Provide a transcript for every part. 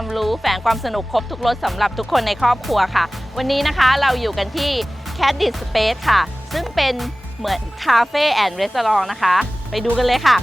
ความรู้แฝงความสนุกครบทุกรสสำหรับทุกคนในครอบครัวค่ะ วันนี้นะคะเราอยู่กันที่ c a d d i Space ค่ะ ซึ่งเป็นเหมือนคาเฟ่แอนด์รีสอร์ทนะคะ ไปดูกันเลยค่ะ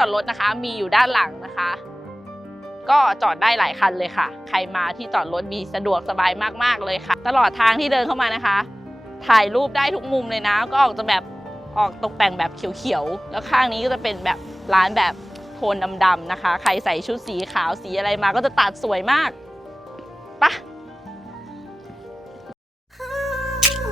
จอดรถนะคะ มีอยู่ด้านหลังนะคะ ก็จอดได้หลายคันเลยค่ะ ใครมาที่จอดรถมีสะดวกสบายมากๆเลยค่ะ ตลอดทางที่เดินเข้ามานะคะ ถ่ายรูปได้ทุกมุมเลยนะ ก็ออกจะแบบออกตกแต่งแบบเขียวๆ แล้วข้างนี้ก็จะเป็นแบบร้านแบบโทนดำๆนะคะ ใครใส่ชุดสีขาวสีอะไรมาก็จะตัดสวยมาก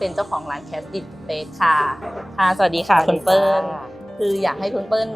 เป็นเจ้าของร้านแคสติดเ a สค่ะ ค่ะ สวัสดีค่ะคุณเปิ้ล คืออยากให้คุณเปิ้ล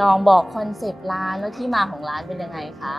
ลองบอกคอนเซปต์ร้านแล้วที่มาของร้านเป็นยังไงคะ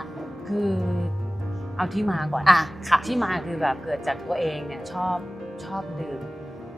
คือเอาที่มาก่อนอะค่ะ ที่มาคือแบบเกิดจากตัวเองเนี่ยชอบชอบดื่ม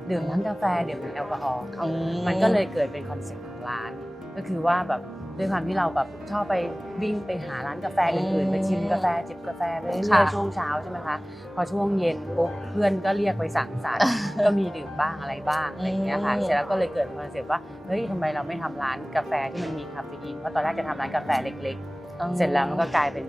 ดื่มทั้งกาแฟดื่มทั้งแอลกอฮอล์อืมันก็เลยเกิดเป็นคอนเซ็ปต์ของร้าน ก็คือว่าแบบ ด้วยความที่เราแบบชอบไปวิ่งไปหาร้านกาแฟอื่นๆไปชิมกาแฟจิบกาแฟไปเรื่อยๆช่วงเช้าใช่ไหมคะพอช่วงเย็นปุ๊บเพื่อนก็เรียกไปสั่งสรรค์ก็มีดื่มบ้างอะไรบ้างอะไรอย่างเงี้ยค่ะเสร็จแล้วก็เลยเกิดคอนเซ็ปต์ว่าเฮ้ยทำไมเราไม่ทำร้านกาแฟที่มันมีคาเฟอีนเพราะตอนแรกจะทำร้านกาแฟเล็ก ๆ เสร็จแล้วมันก็กลายเป็น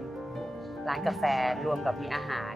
ร้านกาแฟรวมกับมีอาหาร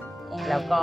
แล้วก็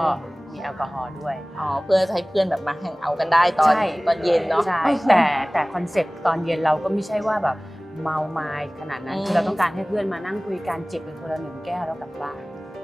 มีแอลกอฮอล์ด้วย อ๋อ เพื่อให้เพื่อนแบบมาแฮงเอาท์กันได้ตอนใช่ตอนเย็นเนาะ ใช่ แต่แต่คอนเซ็ปต์ตอนเย็นเราก็ไม่ใช่ว่าแบบ เมาไม้ขนาดนั้นอืม คือเราต้องการให้เพื่อนมานั่งคุยกันจิบเป็นคนละหนึ่งแก้วแล้วกลับบ้าน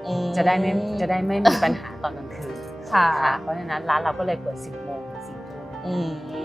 อืมจะได้ไม่จะได้ไม่มีปัญหาตอนกลางคืนค่ะค่ะเพราะฉะนั้นร้านเราก็เลยเปิด 10โมงถึง4ทุ่มอื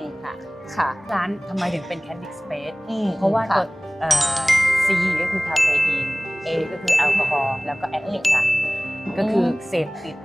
มค่ะค่ะร้านทำไมถึงเป็น Candy Space อืมเพราะว่าค่ ตัวเอ่อ C ก็คือคาเฟอีน A ก็คือแอลกอฮอล์แล้วก็แอดดิกค่ะ ก็คือเสพติด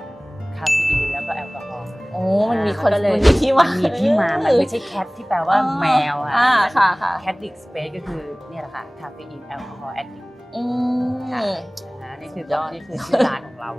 คาเฟอีนแล้วก็แอลกอฮอล์ โอ้มันมีคนก็เลยมันมีที่มามันมีที่มา มันไม่ใช่แคทที่แปลว่าแมวอะอ่าค่ะค่ะแคทดิกสเปซก็คือเนี่ยแหละค่ะคาเฟอีนแอลกอฮอล์แอดดิกอืมค่ะนะนี่คือสุดยอดนี่คือชื่อร้านของเรา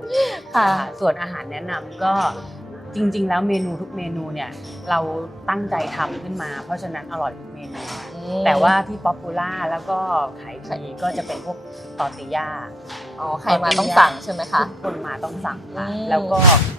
ค่ะค่ะส่วนอาหารแนะนำก็จริง ๆ แล้วเมนูทุกเมนูเนี่ยเราตั้งใจทำขึ้นมา เพราะฉะนั้นอร่อยทุกเมนูอืมแต่ว่าที่ป๊อปปูล่าแล้วก็ขายดีก็จะเป็นพวกตอร์ติย่าอ๋อใครมาต้องสั่งใช่ไหมคะทุกคนมาต้องสั่งค่ะอืมแล้วก็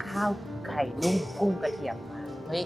ข้าว ไข่นุ่มกุ้งกระเทียมมาเฮ้ย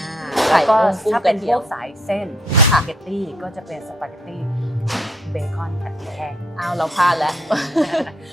อ่าไข่แล้วก็นุ่มกุ้งถ้าเป็นกระเทีพยมวกสายเส้นสค่ะปาเกตตี้ก็จะเป็นสปาเกตตี้เบคอนผัดพริกแห้ง อ้าวเราพลาดแล้ว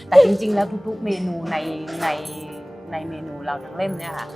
แต่จริงๆ แล้วทุกๆ เมนูในในในเมนูเราทั้งเล่มเนี่ยค่ะ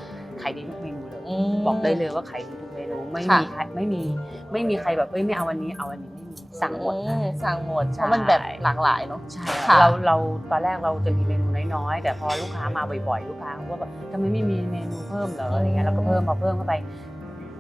ขายดีทุกเมนูเลย อืมบอกได้เลยว่าขายดีทุกเมนูไม่ค่ะมีใครไม่มีไม่มีใครแบบเอ้ยไม่เอาวันนี้เอาวันนี้ไม่มีสั่งหมดอืมสั่งหมดใช่เพราะมันแบบหลากหลายเนาะ ใช่ค่ะ เราเราตอนแรกเราจะมีเมนู น้อยๆ แต่พอลูกค้ามาบ่อยๆ ลูกค้าเขาก็แบบทำไมไม่มีเมนูเพิ่มเหรออะไรเงี้ยเราก็เพิ่มมาเพิ่มเข้าไป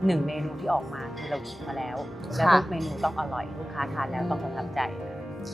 หนึ่งเมนูที่ออกมาคือเราคิดมาแล้ว แล้วทุกเมนูต้องอร่อยลูกค้าทานแล้วต้องประทับใจ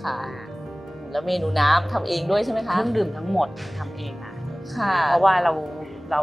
ค่ะแล้วเมนูน้ำทำเองด้วยใช่ไหมเคคะรื่องดื่มทั้งหมดทำเองค่ะค่ะ เพราะว่าเราเรา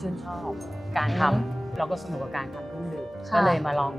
ชื่นชอบการทำอืมเราก็สนุกกับการทำเครื่องดื่มค่ะก็เลยมาลอง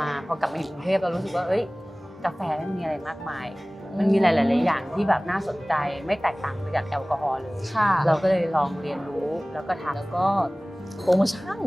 มาพอกลับมาอยู่กรุงเทพเรารู้สึกว่าเอ้ยกาแฟมันมีอะไรมากมาย มันมีหลาย ๆ อย่างที่แบบน่าสนใจไม่แตกต่างไปจากแอลกอฮอล์เลย ค่ะเราก็เลยลองเรียนรู้แล้วก็ทำแล้วก็โปรโมชั่น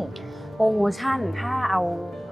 โปรโมชั่นถ้าเอา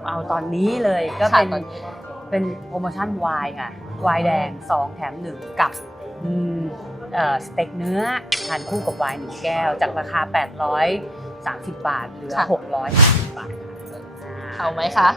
เอาตอนนี้เลยก็ค่ะเป็นตอนนี้ เป็นโปรโมชั่นไวน์ค่ะไวน์แดง 2 แถม 1 กับอืมเอ่อสเต็กเนื้อทานคู่กับไวน์หนึ่งแก้ว จากราคา 830 บาทเหลือ ค่ะ 650 บาทค่ะ เอาไหมคะ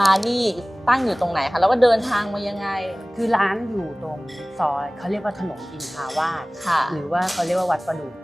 ร้านนี่ตั้งอยู่ตรงไหนคะแล้วก็เดินทางมายังไง คือร้านอยู่ตรงซอยเขาเรียกว่าถนนอินทาวาสค่ะ หรือว่าเขาเรียกว่าวัดประดุก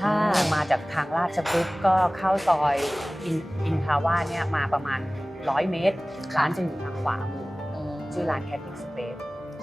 ถ้าอืมมาจากทางลาดชพฤกษ์ก็เข้าซอยอินอินทาวาสเนี่ยมาประมาณ 100 เมตร ร้านจะอยู่ทางขวามืออืมชื่อร้านแคทติกสเปซ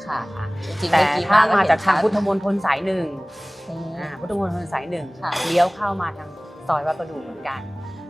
ค่ะจริงๆแต่เมื่อกี้ถ้าก็มาเห็นจากทางชัดพุทธมณฑลสายหนึ่งอืมอ่าพุทธมณฑลสายหนึ่งค่ะเลี้ยวเข้ามาทางซอยวัดประดู่เหมือนกัน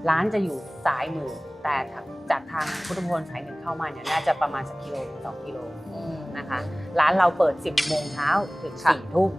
ร้านจะอยู่ซ้ายมือ แต่จากทางพุทธมณฑลสายหนึ่งเข้ามาเนี่ยน่าจะประมาณสักกิโลถึงสองกิโลอืมนะคะ ร้านเราเปิด 10โมงเช้าถึงค่ะ4ทุ่ม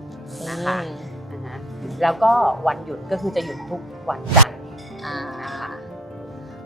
นะคะอืมนะฮะแล้วก็วันหยุดก็คือจะหยุดทุกวันจันทร์อ่านะคะ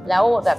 แล้วแบบ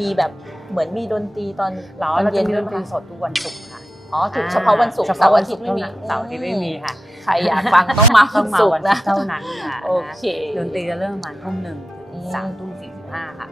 มีแบบเหมือนมีดนตรีตอนเราตอนเราเย็จะนมีดด้วยนไหมตรีคะสดทุกวันศุกร์ค่ะอ๋อถูกเฉพาะวันศุกร์เฉเสาพาะร์วัอานทิศุตกย์ร์ไม่เท่ามีนั้นเสาร์อาทิตย์ไม่มีค่ะใครอยากฟังต้องมาต้วัองนมาศุกวันร์ศุนะกร์เท่านั้นค่ะโอเคดนตรีจะเริ่มประมาณทุ่มหนึ่งอืถึงมสามทุ่มสี่สิบห้าค่ะ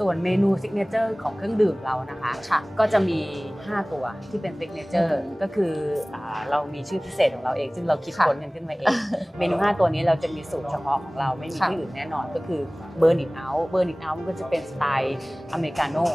ส่วนเมนูซิกเนเจอร์ของเครื่องดื่มเรานะคะค่ะก็จะมี 5 ตัวที่เป็นซิกเนเจออืร์มก็คืออ่าเรามีชื่อพิเศษของเราเอง ซึ่งเราคิดค่ะค้นกันขึ้นมาเอง เมนู 5 ตัวนี้เราจะมีสูตรเฉพาะของเราไม่มีค่ะที่อื่นแน่นอนก็คือเบอร์นิ t เอาเบอร์นิ t เอามันก็จะเป็นสไตล์อเมริกาโน่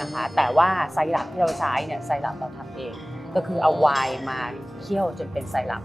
นะคะแต่ว่าไซรัปที่เราใช้เนี่ยไซรัปเราทำเอง ก็คือเอาไวน์มาเคี่ยวจนเป็นไซรัป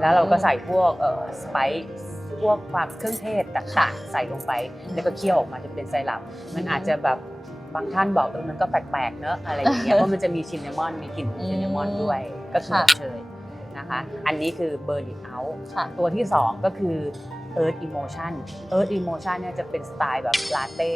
แล้วเราก็ใส่พวกเอ่อสไปซ์ พวกความเครื่องเทศต่างๆ ใส่ลงไป แล้วก็เคี่ยวออกมาจะเป็นไซรัปมันอาจจะแบบบางท่านบอกเออมันก็แปลกๆเนอะอะไรอย่างเงี้ยเพราะมันจะมีชินนามอนมีกลิ่นของชินนามอนด้วยก็คือค่ะอบเชยนะคะอันนี้คือเบอร์ดิเอาค่ะตัวที่ 2 ก็คือ Earth Emotion Earth Emotion เนี่ยจะเป็นสไตล์แบบลาเต้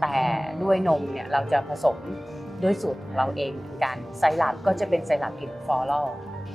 แต่ด้วยนมเนี่ยเราจะผสมด้วยสูตรของเราเองเหมือนกันไซรัปก็จะเป็นไซรัปกลิ่นฟลอรัล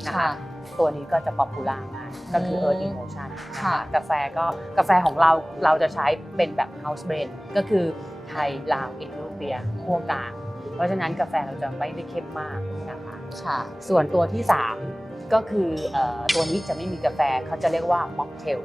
นะคะค่ะ ตัวนี้ก็จะป๊อปปูล่ามากก็คืออืม Earth Emotion นะคะค่ะกาแฟก็กาแฟของเราเราจะใช้เป็นแบบ House Blend ก็คือไทยลาวเอธิโอเปียขั้วกลาง เพราะฉะนั้นกาแฟเราจะไม่ได้เข้มมากนะคะค่ะส่วนตัวที่ 3 ก็คือเอ่อตัวนี้จะไม่มีกาแฟเขาจะเรียกว่าม็อกเทล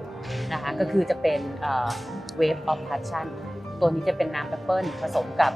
นะคะก็คือจะเป็นเวฟออฟพัชชั่นตัวนี้จะเป็นน้ำแอปเปิลผสมกับ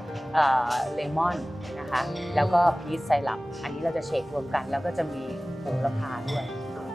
เลมอนนะคะอืมแล้วก็พีชไซรัปอันนี้เราจะเชครวมกัน แล้วก็จะมี โหระพาด้วย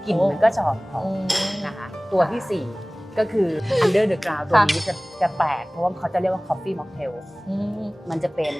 กลิ่นโอ้มันก็จะหอมหออืมมนะคะ ตัวทีสี่ 4 ก็คือ Under the Ground ตัวค่ะนี้จะจะแปลกเพราะว่าเขาจะเรียกว่า Coffee Mocktail อืมมันจะเป็น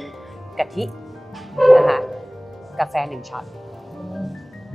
กะทินะคะกาแฟหนึ่งช็อต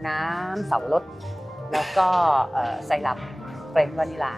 น้ำเสารสแล้วก็เอ่อไซรัปเฟรนช์วานิลา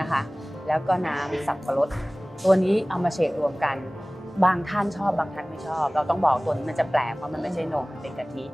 นะคะ แล้วก็น้ำสับปะรด ตัวนี้เอามาเฉดรวมกัน บางท่านชอบบางท่านไม่ชอบ เราต้องบอกตัวนี้มันจะแปลกเพราะมันไม่ใช่นมมันเป็นกะทิ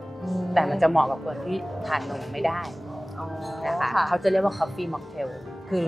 แต่มันจะเหมาะกับคนที่ทานนมไม่ได้อ๋อนะคะค่ะเขาจะเรียกว่า coffee mocktail คือ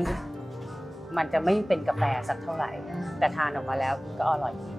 มันจะไม่เป็นกาแฟสักเท่าไหร่ แต่ทานออกมาแล้วก็อร่อยดี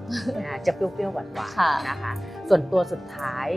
นะจะเปรี้ยวๆหวานค่ะๆนะคะ ส่วนตัวสุดท้าย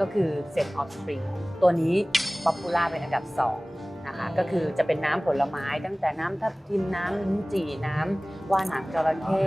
ก็คือ Set of Spring ตัวนี้ป๊อปปูล่าเป็นอันดับ 2 นะคะ ก็คือจะเป็นน้ำผลไม้ ตั้งแต่น้ำทับทิมน้ำลิ้นจี่น้ำว่านหางจระเข้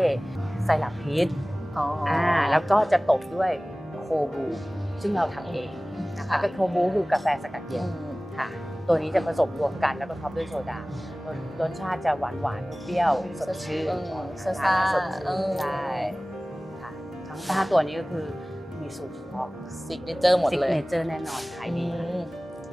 ไซรัปพีช อ๋ออ่อ่าแล้วก็จะตบด้วยโคบู ซึ่งเราทำเองนะคะค่ะก็โคบูคือกาแฟสกัดเย็นอืมค่ะ ตัวนี้จะผสมรวมกันแล้วก็ท็อปด้วยโซดารสรสชาติจะหวานหวานๆเปรี้ยวๆสดชื่นเออซ่าทานแล้วสดๆชื่เอนอใช่ค่ะทั้งห้าตัวนี้ก็คือมีสูตรเฉพาะซิกเนเจอร์หมดซิกเลยเนเจอร์แน่นอนขายดีอืม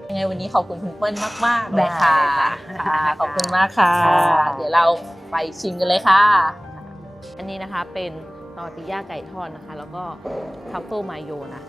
ยังไงวันนี้ขอบคุณคุณเปิ้ลมากๆเลยค่ะได้เลยค่ะค่ะ ขอบคุณมากค่ะค่ะ เดี๋ยวเราไปชิมกันเลยค่ะ อันนี้นะคะเป็น ตอร์ติย่าไก่ทอดนะคะ แล้วก็ทัฟเฟิลมายโยนะ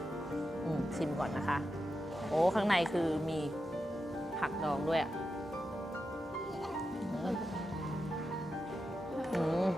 ชิมก่อนนะคะ โอ้ ข้างในคือมีผักดองด้วยอะอืม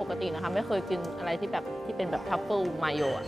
ปกตินะคะไม่เคยกินอะไรที่แบบที่เป็นแบบทัฟเฟิลมายโยอะ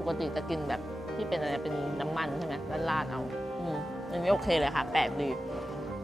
ปกติจะกินแบบที่เป็นอะไรเป็นน้ำมันใช่ไหมราดเอา อืมอันนี้โอเคเลยค่ะแปลกดี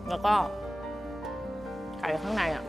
แล้วก็ไก่ข้างในอะ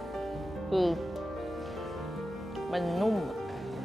คือ มันนุ่ม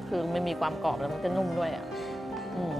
คือมันมีความกรอบแล้วมันก็นุ่มด้วยอะ อืม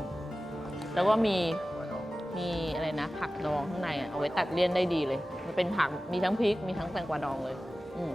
แล้วก็มีมีอะไรนะ ผักดองข้างในอะเอาไว้ตัดเลี่ยนได้ดีเลย มันเป็นผักมีทั้งพริก มีทั้งแตงกวาดองเลย อืม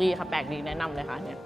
ดีค่ะแปลกดีแนะนำเลยค่ะเนี่ย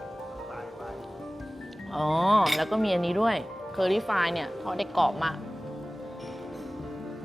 อ๋อ แล้วก็มีอันนี้ด้วยเคอรี่ฟรายเนี่ยทอดได้กรอบมาก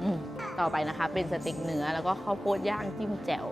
อืม ต่อไปนะคะ เป็นสเต็กเนื้อแล้วก็ข้าวโพดย่างจิ้มแจ่ว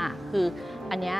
อะคืออันเนี้ย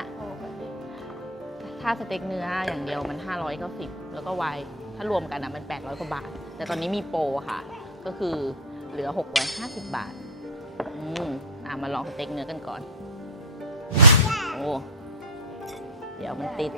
ถ้าสเต็กเนื้ออย่างเดียวมัน 590 แล้วก็ไวน์ถ้ารวมกันอะมัน 800 กว่าบาท แต่ตอนนี้มีโปรค่ะ ก็คือเหลือ 650 บาท อืมอะมาลองสเต็กเนื้อกันก่อน โอ้เดี๋ยวมันติด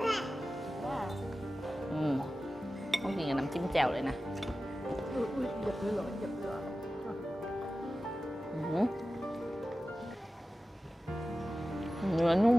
อืมต้องกินกับน้ำจิ้มแจ่วเลยนะอือหือเเนื้อนุ่ม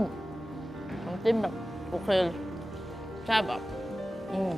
น้ำจิ้มแบบโอเคใช่แบบอืม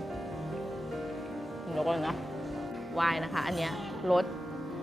เดี๋ยวก่อนนะวายนะคะ อันเนี้ยรส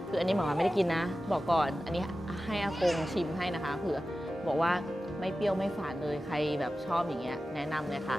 คืออันนี้หมาไม่ได้กินนะ บอกก่อน อันนี้ให้อากงชิมให้นะคะเผื่อบอกว่าไม่เปรี้ยวไม่ฝาดเลยใครแบบชอบอย่างเงี้ย แนะนำเลยค่ะ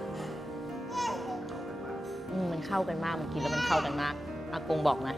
อืมมันเข้ากันมากมันกินแล้วมันเข้ากันมากอากงบอกนะ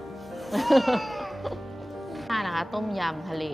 ห้านะคะ ต้มยำทะเล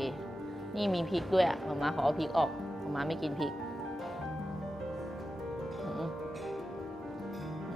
นี่มีพริกด้วยอะมามาขอเอาพริกออกมามาไม่กินพริกอืม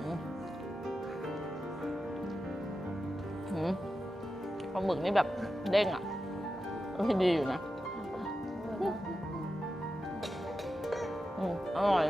อืมอืมปลาหมึกนี่แบบเด้งอะเอ้ยดีอยู่นะอืมอร่อย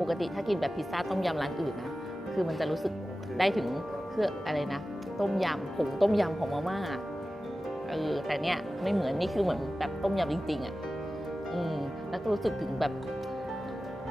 ปกติถ้ากินแบบพิซซ่าต้มยำร้านอื่นนะ คือมันจะรู้สึกได้ถึงเครื่องอะไรนะ ต้มยำผงต้มยำของมาม่า เออแต่เนี้ยไม่เหมือนนี่คือเหมือนแบบต้มยำจริงๆอะอืมแล้วก็รู้สึกถึงแบบ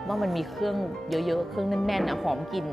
ว่ามันมีเครื่องเยอะๆ เครื่องแน่นๆอะหอมกลิ่น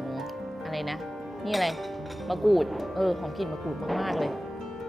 อะไรนะ นี่อะไรมะกรูด เออหอมกลิ่นมะกรูดมากๆเลย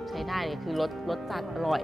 ใช้ได้เลยคือรสรสจัดอร่อย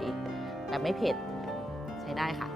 แต่ไม่เผ็ด ใช้ได้ค่ะ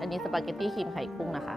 อันนี้สปาเกตตี้ครีมไข่กุ้งนะคะ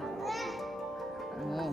อืม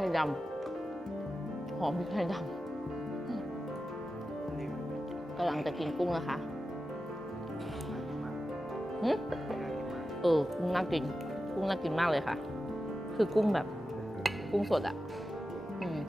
ทยดำหอมพริกไทยดำกำลังจะกินกุ้งนะคะหึเออกุ้งน่ากิน กุ้งน่ากินมากเลยค่ะ คือกุ้งแบบ กุ้งสดอะ อืม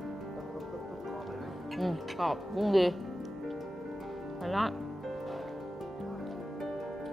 อืมกรอบกุ้งดีไปละ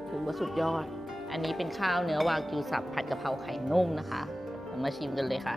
ถือว่าสุดยอด อันนี้เป็นข้าวเนื้อวากิวสับผัดกะเพราไข่นุ่มนะคะเรามาชิมกันเลยค่ะ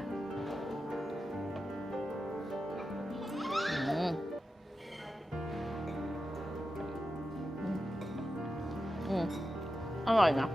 อร่อยนะ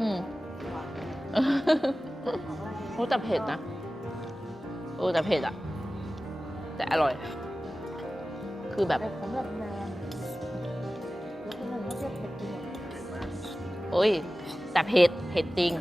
อืมโอ้แต่เผ็ดนะ โอ้แต่เผ็ดอะแต่อร่อย คือแบบแต่สำหรับแมวแล้วก็มันไม่ใช่เผ็ดจริงโอ้ย แต่เผ็ด เผ็ดจริง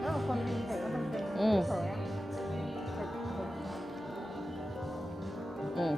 แล้วคนกินเผ็ดแล้วมันเป็นอืมเฉยอะเผ็ดเผ็ดอืม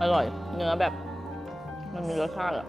อร่อย เนื้อแบบ มันมีรสชาติอะ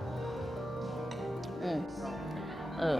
อืมเออ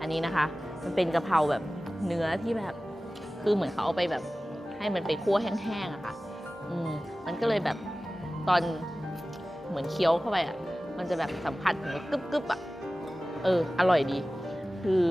อันนี้นะคะ มันเป็นกะเพราแบบเนื้อที่แบบ คือเหมือนเขาเอาไปแบบ ให้มันไปคั่วแห้งๆอะค่ะ อืม มันก็เลยแบบตอนเหมือนเคี้ยวเข้าไปอะมันจะแบบสัมผัสถึงกึบกึบๆอะเออ อร่อยดี คือ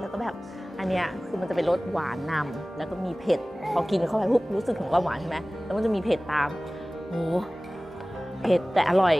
แล้วก็แบบอันเนี้ยคือมันจะเป็นรสหวานนำแล้วก็มีเผ็ด พอกินเข้าไปปุ๊บรู้สึกถึงความหวานใช่ไหมแล้วมันจะมีเผ็ดตามโอ้เผ็ดแต่อร่อย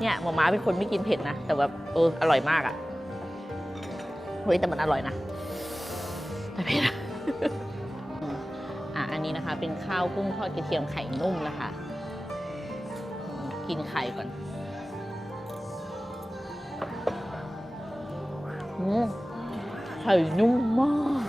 เนี่ยหมอม้าเป็นคนไม่กินเผ็ดนะ แต่แบบเอออร่อยมากอะเฮ้ยแต่มันอร่อยนะ แต่เผ็ดอะอะอันนี้นะคะ เป็นข้าวกุ้งทอดกระเทียมไข่นุ่มนะคะ กินไข่ก่อนอืมไข่นุ่มมาก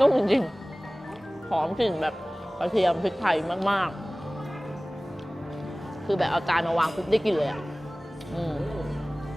นุ่มจริงหอมกลิ่นแบบกระเทียมพริกไทยมาก ๆ คือแบบเอาจานมาวางปุ๊บได้กินเลยอะอืม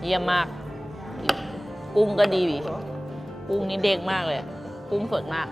เยี่ยมมาก กุ้งก็ดีดิกุ้งนี่เด้งมากเลย กุ้งสดมาก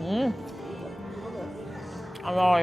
อืมอร่อย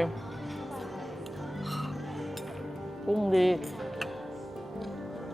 กุ้งดี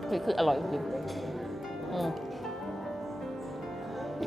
คือคืออร่อยจริงอืม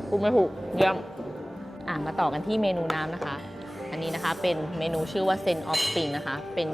กุ้งไม่ผูกเยี่ยมอะมาต่อกันที่เมนูน้ำนะคะ นนี้นะคะ เป็นเมนูชื่อว่าเซนออฟปิงนะคะ เป็น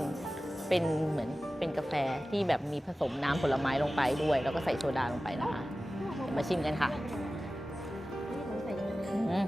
เป็นเหมือนเป็นกาแฟที่แบบมีผสมน้ำผลไม้ลงไปด้วย แล้วก็ใส่โซดาลงไปนะคะเดี๋ยวมาชิมกันค่ะนี่หนูใส่เงินอืม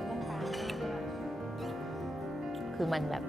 คือมันแบบ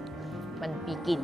มันมีกลิ่น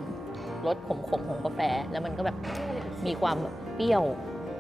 รสขมๆของกาแฟ แล้วมันก็แบบมีความแบบเปรี้ยว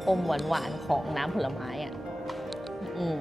อมหวานๆของน้ำผลไม้อะอืม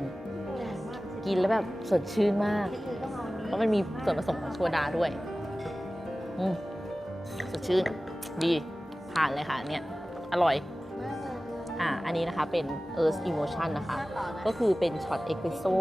กินแล้วแบบสดชื่นมากคือต้องเอาอันนี้เพราะมันมีส่วนผสมของโซดาด้วยอืม สดชื่น ดีผ่านเลยค่ะเนี่ย อร่อย อ่า อันนี้นะคะเป็น Earth Emotion นะคะ ก็คือเป็นช็อตเอสเปรสโซ่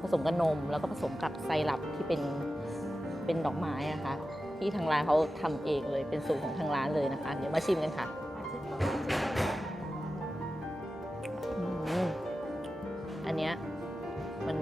ผสมกับนม แล้วก็ผสมกับไซรัปที่เป็นเป็นดอกไม้นะคะ ที่ทางร้านเขาทำเองเลยเป็นสูตรของทางร้านเลยนะคะ เดี๋ยวมาชิมกันค่ะอืมอันเนี้ยมัน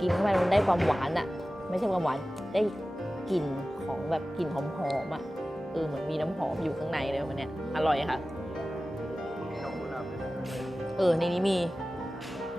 กินเข้าไปมันได้ความหวานอะไม่ใช่ความหวานได้กลิ่น ของแบบกลิ่นหอมๆอะเออเหมือนมีน้ำหอมอยู่ข้างในเลยมันเนี้ยอร่อยค่ะ เออในนี้มี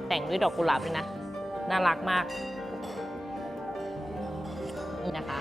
แต่งด้วยดอกกุหลาบด้วยนะ น่ารักมากนี่นะคะ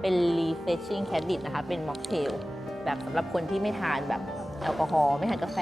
เป็น refreshing candid นะคะ เป็นม็อกเทลแบบสำหรับคนที่ไม่ทานแบบแอลกอฮอล์ไม่ทานกาแฟ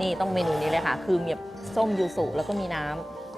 นี่ต้องเมนูนี้เลยค่ะ คือมีแบบส้มยูสุแล้วก็มีน้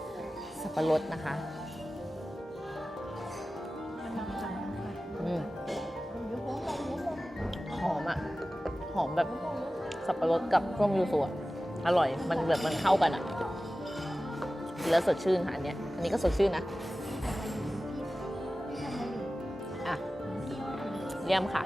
ำสับปะรดนะคะ หอมแบบสับปะรดกับส้มยูสุอะอร่อย มันแบบมันเข้ากันอะแล้วสดชื่นค่ะอันเนี้ย อันนี้ก็สดชื่นนะ อะ เยี่ยมค่ะ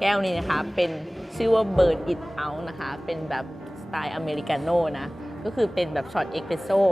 แก้วนี้นะคะ เป็นชื่อว่า Burn It Out นะคะ เป็นแบบสไตล์อเมริกาโน่นะ ก็คือเป็นแบบช็อตเอสเปรสโซ่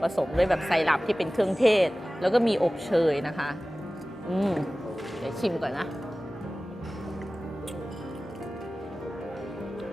ผสมด้วยแบบไซรัปที่เป็นเครื่องเทศ แล้วก็มีอบเชยนะคะ อืมเดี๋ยวชิมก่อนนะ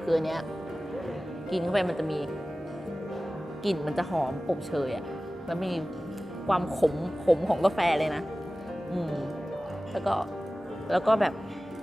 คืออันเนี้ยกินเข้าไปมันจะมีกลิ่นมันจะหอมอบเชยอะแล้วมีความขมขมของกาแฟเลยนะ อืม แล้วก็แล้วก็แบบ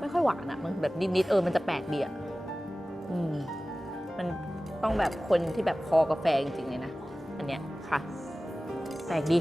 ไม่ค่อยหวานอะมันแบบนิดๆเออมันจะแปลกดีอะอืมมันต้องแบบคนที่แบบคอกาแฟจริงๆเลยนะอันเนี้ยค่ะแปลกดี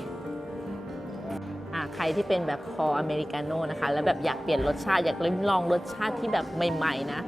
อะใครที่เป็นแบบคออเมริกาโน่นะคะ แล้วแบบอยากเปลี่ยนรสชาติอยากลิ้มลองรสชาติที่แบบใหม่ๆนะ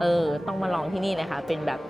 เออต้องมาลองที่นี่เลยค่ะเป็นแบบ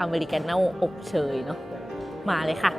อเมริกาโน่อบเชยเนาะมาเลยค่ะ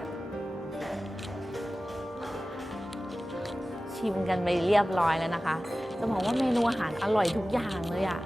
ชิมกันไปเรียบร้อยแล้วนะคะ จะบอกว่าเมนูอาหารอร่อยทุกอย่างเลยอะ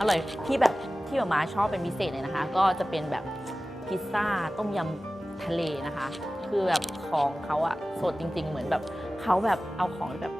อร่อยที่แบบที่หมามาชอบเป็นพิเศษเลยนะคะ ก็จะเป็นแบบพิซซ่าต้มยำทะเลนะคะ คือแบบของเขาอะสดจริง ๆ เหมือนแบบเขาแบบเอาของแบบ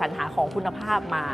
สรรหาของคุณภาพมา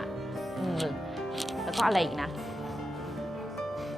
อืมแล้วก็อะไรอีกนะ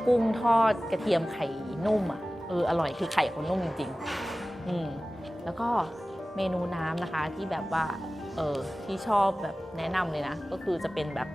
กุ้งทอดกระเทียมไข่นุ่มอะเอออร่อยคือไข่เขานุ่มจริง ๆ อืมแล้วก็เมนูน้ำนะคะที่แบบว่า เออที่ชอบแบบแนะนำเลยนะ ก็คือจะเป็นแบบ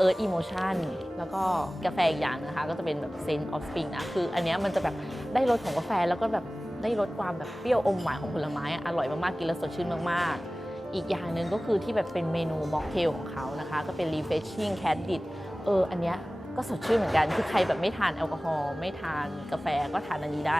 Earth Emotion แล้วก็กาแฟอีกอย่างนะคะ ก็จะเป็นแบบ Scent of Spring นะ คืออันเนี้ยมันจะแบบได้รสของกาแฟแล้วก็แบบได้รสความแบบเปรี้ยวอมหวานของผลไม้อะอร่อยมากๆ กินแล้วสดชื่นมากๆ อีกอย่างหนึ่งก็คือที่แบบเป็นเมนูบ็อกเทลของเขานะคะ ก็เป็น refreshing candid เอออันเนี้ยก็สดชื่นเหมือนกัน คือใครแบบไม่ทานแอลกอฮอล์ไม่ทานกาแฟก็ทานอันนี้ได้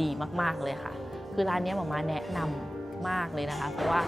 ดีมากๆเลยค่ะ คือร้านนี้หมามาแนะนำ มากเลยนะคะ เพราะว่า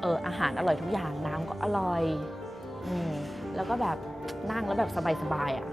เอออาหารอร่อยทุกอย่างน้ำก็อร่อยอืมแล้วก็แบบนั่งแล้วแบบสบายๆอะ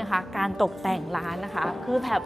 นะคะ การตกแต่งร้านนะคะ คือแบบ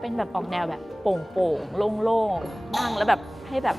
เป็นแบบออกแนวแบบโปร่งๆโล่งๆนั่งแล้วแบบให้แบบ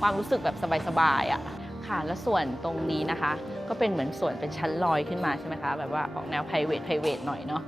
ความรู้สึกแบบสบายๆอะค่ะแล้วส่วนตรงนี้นะคะ ก็เป็นเหมือนส่วนเป็นชั้นลอยขึ้นมาใช่ไหมคะแบบว่าออกแนว private private หน่อยเนาะ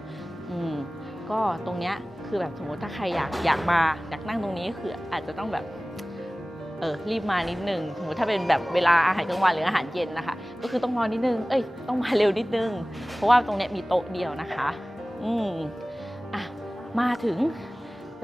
อืมก็ตรงเนี้ยคือแบบสมมติถ้าใครอยากอยากมาอยากนั่งตรงนี้คืออาจจะต้องแบบ เออรีบมานิดนึงสมมติถ้าเป็นแบบเวลาอาหารกลางวันหรืออาหารเย็นนะคะ ก็คือต้องรอนิดนึง เอ้ยต้องมาเร็วนิดนึง เพราะว่าตรงเนี้ยมีโต๊ะเดียวนะคะ อืมอะมาถึง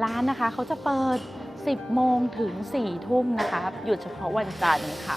ร้านนะคะเขาจะเปิด 10 โมงถึง 4 ทุ่มนะคะหยุดเฉพาะวันจันทร์ค่ะ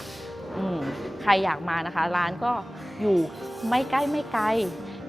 อืมใครอยากมานะคะ ร้านก็อยู่ไม่ใกล้ไม่ไกล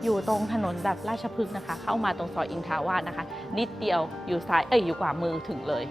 อยู่ตรงถนนแบบราชพฤกษ์นะคะ เข้ามาตรงซอยอินทาวาสนะคะ นิดเดียวอยู่ซ้ายเอ้ยอยู่ขวามือถึงเลย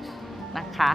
นะคะ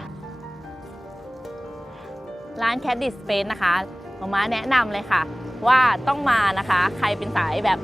ร้าน Cat Dispense นะคะหมามาแนะนำเลยค่ะ ว่าต้องมานะคะ ใครเป็นสายแบบ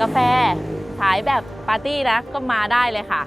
กาแฟ สายแบบปาร์ตี้นะก็มาได้เลยค่ะ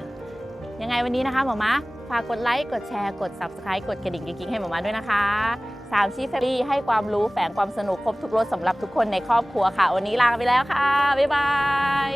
ยังไงวันนี้นะคะหมามาฝากกดไลค์ กดแชร์ กด Subscribe กดกระดิ่งกิ๊งๆให้หมามาด้วยนะคะสามชีฟแฟมิลี่ให้ความรู้แฝงความสนุกครบทุกรสสำหรับทุกคนในครอบครัวค่ะ วันนี้ลาไปแล้วค่ะ บ๊ายบาย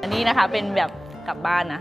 อันนี้นะคะเป็นแบบกลับบ้านนะ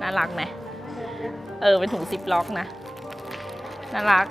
น่ารักไหม เออเป็นถุงซิปล็อกนะน่ารัก